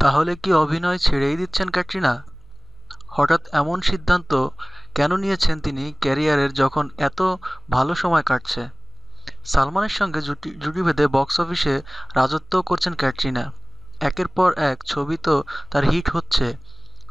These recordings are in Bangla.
তাহলে কি অভিনয় ছেড়েই দিচ্ছেন ক্যাটরিনা? হঠাৎ এমন সিদ্ধান্ত কেন নিয়েছেন তিনি ক্যারিয়ারের যখন এত ভালো সময় কাটছে? সালমানের সঙ্গে জুটি জুটি বেঁধে বক্স অফিসে রাজত্ব করছেন ক্যাটরিনা। একের পর এক ছবি তো তার হিট হচ্ছে।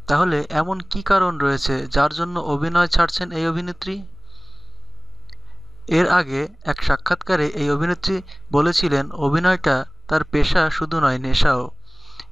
তাহলে এমন কি কারণ রয়েছে যার জন্য অভিনয় ছাড়ছেন এই অভিনেত্রী? এর আগে এক সাক্ষাৎকারে এই অভিনেত্রী বলেছিলেন, অভিনয়টা তার পেশা, শুধু নয়, নেশাও।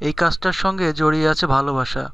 এই কাজটার সঙ্গে জড়িয়ে আছে ভালোবাসা।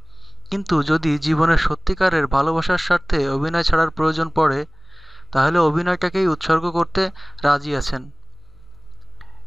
কিন্তু যদি জীবনের সত্যিকারের ভালোবাসার স্বার্থে অভিনয় ছাড়ার প্রয়োজন পড়ে, তাহলে অভিনয়টাকেই উৎসর্গ করতে রাজি আছেন।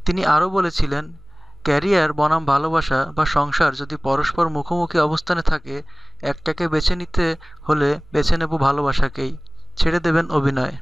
তিনি আরও বলেছিলেন, ক্যারিয়ার, বনাম ভালোবাসা বা সংসার যদি পরস্পর মুখোমুখি অবস্থানে থাকে, একটাকে বেছে নিতে হলে বেছে নেব ভালোবাসাকেই। ছেড়ে দেবেন অভিনয়।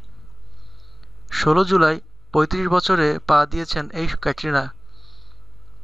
ষোলো জুলাই পঁয়ত্রিশ বছরে পা দিয়েছেন এই ক্যাটরিনা।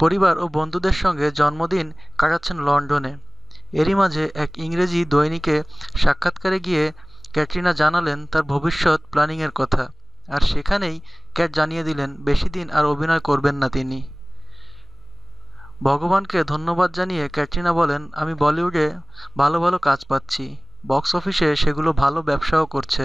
পরিবার ও বন্ধুদের সঙ্গে জন্মদিন কাটাচ্ছেন লন্ডনে। এরই মাঝে এক ইংরেজি দৈনিকে সাক্ষাৎকারে গিয়ে ক্যাটরিনা জানালেন তার ভবিষ্যৎ প্ল্যানিংয়ের কথা। আর সেখানেই ক্যাট জানিয়ে দিলেন, বেশি দিন আর অভিনয় করবেন না তিনি। ভগবানকে ধন্যবাদ জানিয়ে ক্যাটরিনা বলেন, আমি বলিউডে ভালো ভালো কাজ পাচ্ছি। বক্স অফিসে সেগুলো ভালো ব্যবসাও করছে।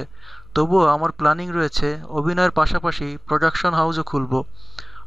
তবুও আমার প্ল্যানিং রয়েছে, অভিনয়ের পাশাপাশি প্রোডাকশন হাউসও খুলব।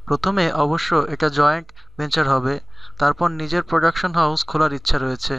প্রথমে অবশ্য এটা জয়েন্ট ভেঞ্চার হবে, তারপর নিজের প্রোডাকশন হাউস খোলার ইচ্ছা রয়েছে।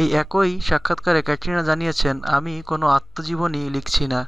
এই একই সাক্ষাৎকারে ক্যাটরিনা জানিয়েছেন, আমি কোনো আত্মজীবনী লিখছি না,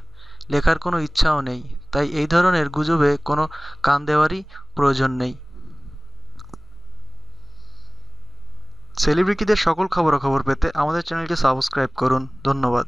লেখার কোনো ইচ্ছাও নেই, তাই এই ধরনের গুজবে কোনো কান দেওয়ারই প্রয়োজন নেই। সেলিব্রিটিদের সকল খবরাখবর পেতে আমাদের চ্যানেলটি সাবস্ক্রাইব করুন। ধন্যবাদ।